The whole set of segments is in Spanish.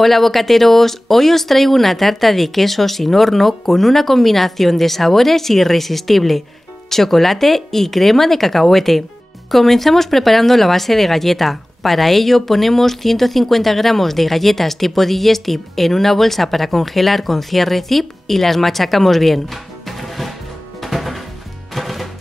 Hola bocateros, hoy os traigo una tarta de queso sin horno con una combinación de sabores irresistible, chocolate y crema de cacahuete. Comenzamos preparando la base de galleta. Para ello ponemos 150 gramos de galletas tipo digestive en una bolsa para congelar con cierre zip y las machacamos bien.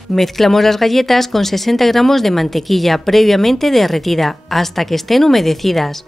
Mezclamos las galletas con 60 gramos de mantequilla previamente derretida hasta que estén humedecidas.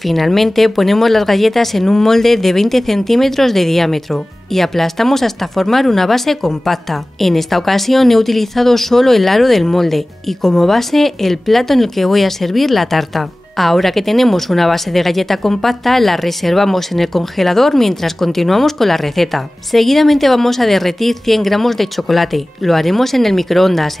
Finalmente ponemos las galletas en un molde de 20 centímetros de diámetro y aplastamos hasta formar una base compacta. En esta ocasión he utilizado solo el aro del molde y como base el plato en el que voy a servir la tarta. Ahora que tenemos una base de galleta compacta, la reservamos en el congelador mientras continuamos con la receta. Seguidamente vamos a derretir 100 gramos de chocolate. Lo haremos en el microondas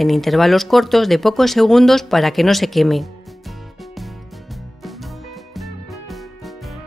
en intervalos cortos de pocos segundos para que no se queme.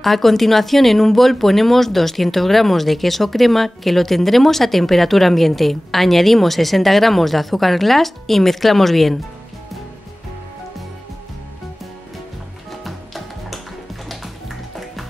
A continuación en un bol ponemos 200 gramos de queso crema que lo tendremos a temperatura ambiente. Añadimos 60 gramos de azúcar glass y mezclamos bien.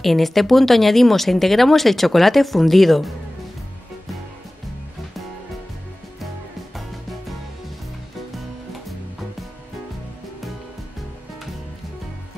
En este punto añadimos e integramos el chocolate fundido.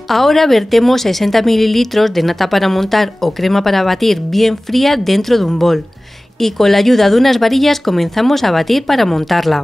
Ahora vertemos 60 ml de nata para montar o crema para batir bien fría dentro de un bol y con la ayuda de unas varillas comenzamos a batir para montarla.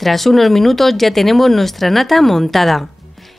Tras unos minutos ya tenemos nuestra nata montada.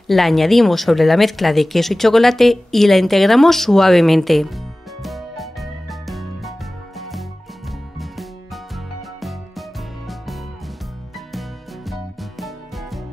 La añadimos sobre la mezcla de queso y chocolate y la integramos suavemente.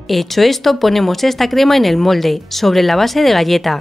Hecho esto, ponemos esta crema en el molde, sobre la base de galleta.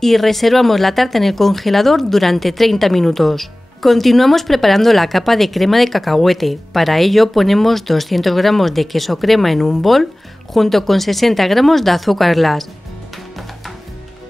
Y reservamos la tarta en el congelador durante 30 minutos. Continuamos preparando la capa de crema de cacahuete. Para ello ponemos 200 gramos de queso crema en un bol junto con 60 gramos de azúcar glass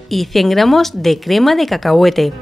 y 100 gramos de crema de cacahuete.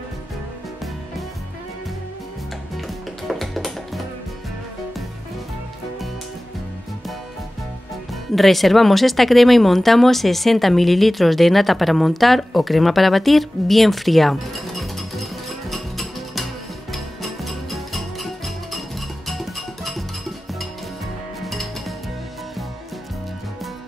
Reservamos esta crema y montamos 60 ml de nata para montar o crema para batir bien fría.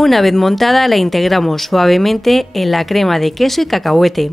Una vez montada la integramos suavemente en la crema de queso y cacahuete.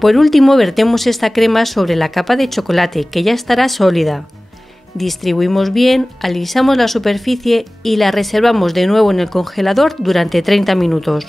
Por último vertemos esta crema sobre la capa de chocolate que ya estará sólida. Distribuimos bien, alisamos la superficie y la reservamos de nuevo en el congelador durante 30 minutos.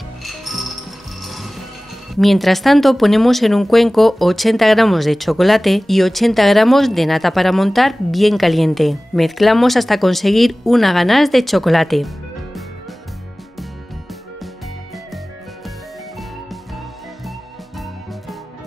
Mientras tanto ponemos en un cuenco 80 gramos de chocolate y 80 gramos de nata para montar bien caliente. Mezclamos hasta conseguir una ganache de chocolate.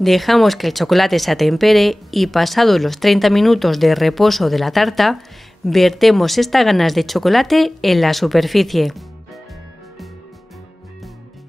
Dejamos que el chocolate se atempere y pasados los 30 minutos de reposo de la tarta, vertemos esta ganas de chocolate en la superficie.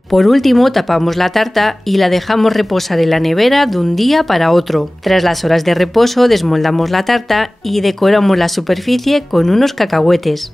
Por último, tapamos la tarta y la dejamos reposar en la nevera de un día para otro. Tras las horas de reposo, desmoldamos la tarta y decoramos la superficie con unos cacahuetes.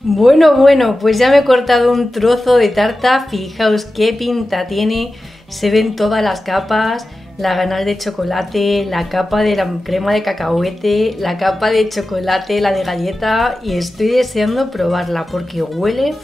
Bueno, bueno, pues ya me he cortado un trozo de tarta, fijaos qué pinta tiene, se ven todas las capas, la ganache de chocolate, la capa de la crema de cacahuete, la capa de chocolate, la de galleta y estoy deseando probarla porque huele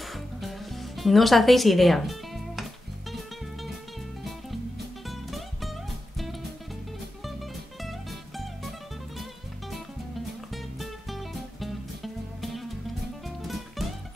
no os hacéis idea.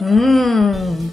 Mmm.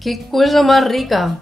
¡Qué cosa más rica!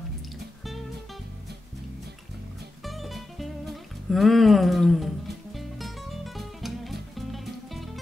Mmm.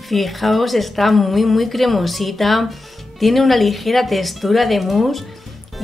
Fijaos, está muy muy cremosita Tiene una ligera textura de mousse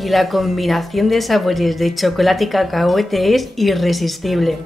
y la combinación de sabores de chocolate y cacahuete es irresistible.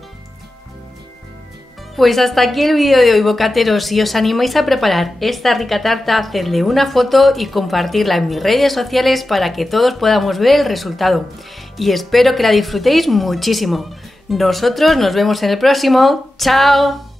Pues hasta aquí el vídeo de hoy, bocateros. Si os animáis a preparar esta rica tarta, hacedle una foto y compartirla en mis redes sociales para que todos podamos ver el resultado. Y espero que la disfrutéis muchísimo. Nosotros nos vemos en el próximo. ¡Chao!